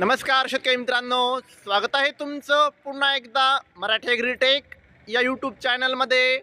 नमस्कार शेतकरी मित्रांनो. स्वागत आहे तुमचं पुन्हा एकदा मराठी ॲग्रीटेक या यूट्यूब चॅनलमध्ये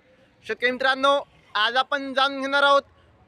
शेतकरी मित्रांनो आज आपण जाणून घेणार आहोत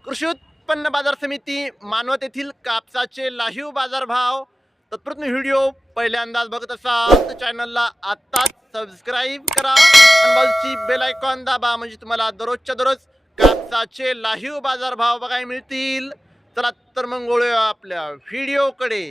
कृषी उत्पन्न बाजार समिती मानवत येथील कापसाचे लाहीव बाजारभाव. तत्पूर्वी व्हिडिओ पहिल्यांदाच बघत असाल तर चॅनलला आत्ताच सबस्क्राईब करा आणि बाजूची बेल आयकॉन दाबा म्हणजे तुम्हाला दररोजच्या दररोज कापसाचे लाहीव बाजारभाव बघायला मिळतील. चला तर मग वळूया आपल्या व्हिडिओकडे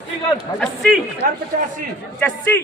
अस्सी पचासी। पचासी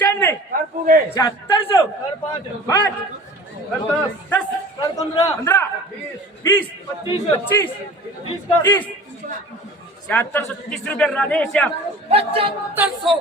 चन्नई छिहत्तर सौ। पाँच। दस। पंद्रह। बीस। पच्चीस। पच्चीस। तीस। छिहत्तर सौ तीस रुपये राधे पचहत्तर सौ।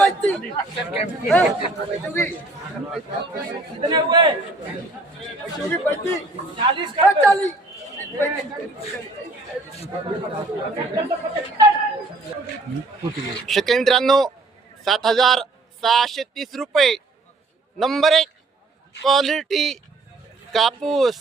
पच्चीस। कितने हुए? चालीस चालीस। शेतकरी मित्रांनो सात हजार सहाशे तीस रुपये. नंबर एक क्वालिटी कापूस.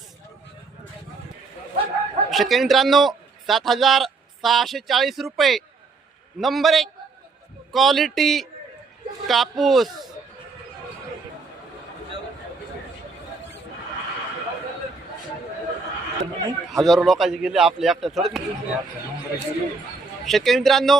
शेतकरी मित्रांनो सात हजार सहाशे चाळीस रुपये. नंबर एक क्वालिटी कापूस. हजारो लोकांचे गेले आपले एकटा थोडे शेतकरी मित्रांनो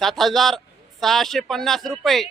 सात हजार सहाशे पन्नास रुपये.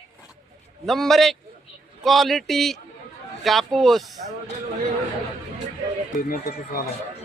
नंबर एक क्वालिटी कापूस.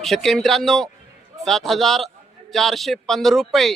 शेतकरी मित्रांनो सात हजार चारशे पंधरा रुपये.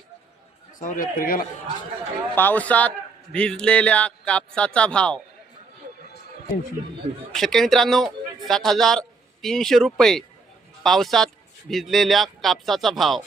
पावसात भिजलेल्या कापसाचा भाव. शेतकरी मित्रांनो सात हजार तीनशे रुपये. पावसात भिजलेल्या कापसाचा भाव.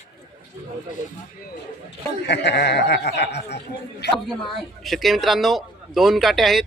शेतकरी मित्रांनो दोन काटे आहेत.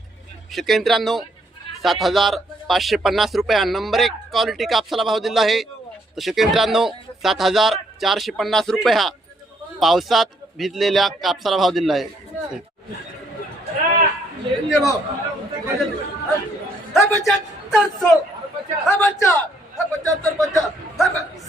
शेतकरी मित्रांनो सात हजार पाचशे पन्नास रुपये हा नंबर एक क्वालिटी कापसाला भाव दिला आहे. तर शेतकरी मित्रांनो सात हजार चारशे पन्नास रुपये हा पावसात भिजलेल्या कापसाला भाव दिला आहे. सौ पचास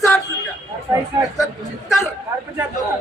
साठ रुपया. सत्तर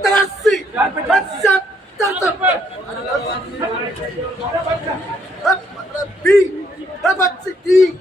तिरासी पचहत्तर सौ बीस पच्चीस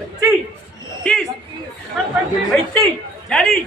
पच्चीस तीस पैंतीस चालीस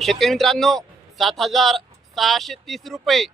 शेतकरी मित्रांनो सात हज़ार सहाशे तीस रुपये.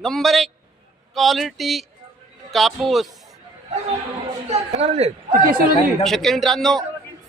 नंबर एक क्वालिटी कापूस. शेतकरी मित्रांनो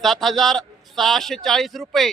सात हज़ार सहाशे चाळीस रुपये.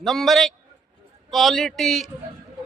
नंबर एक क्वालिटी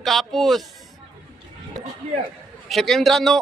कापूस. शेतकरी मित्रांनो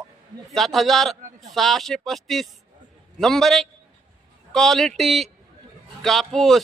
सात हजार सहाशे पस्तीस. नंबर एक क्वालिटी कापूस.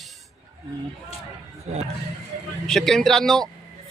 शेतकरी मित्रांनो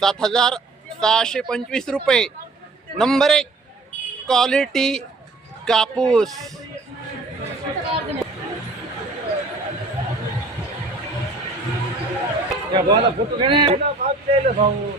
सात हजार सहाशे पंचवीस रुपये. नंबर एक क्वालिटी कापूस.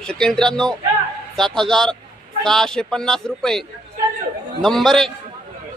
शेतकरी मित्रांनो सात हजार सहाशे पन्नास रुपये. नंबर एक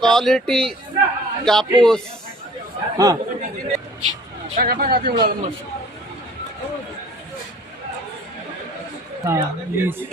क्वालिटी कापूस.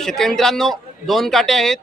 शेतकरी मित्रांनो दोन काटे आहेत.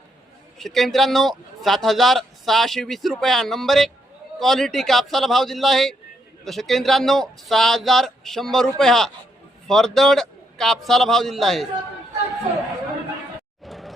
शेतकरी मित्रांनो सात हजार सहाशे वीस रुपये हा नंबर एक क्वालिटी कापसाला भाव दिला आहे. तर शेतकरी मित्रांनो सहा हजार शंभर रुपये हा फरदड कापसाला भाव दिलेला आहे.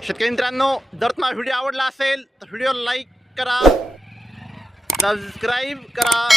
शेतकरी मित्रांनो जर तुम्हाला व्हिडिओ आवडला असेल तर व्हिडिओ लाईक करा सबस्क्राईब करा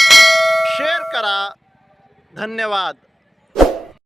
शेअर करा. धन्यवाद.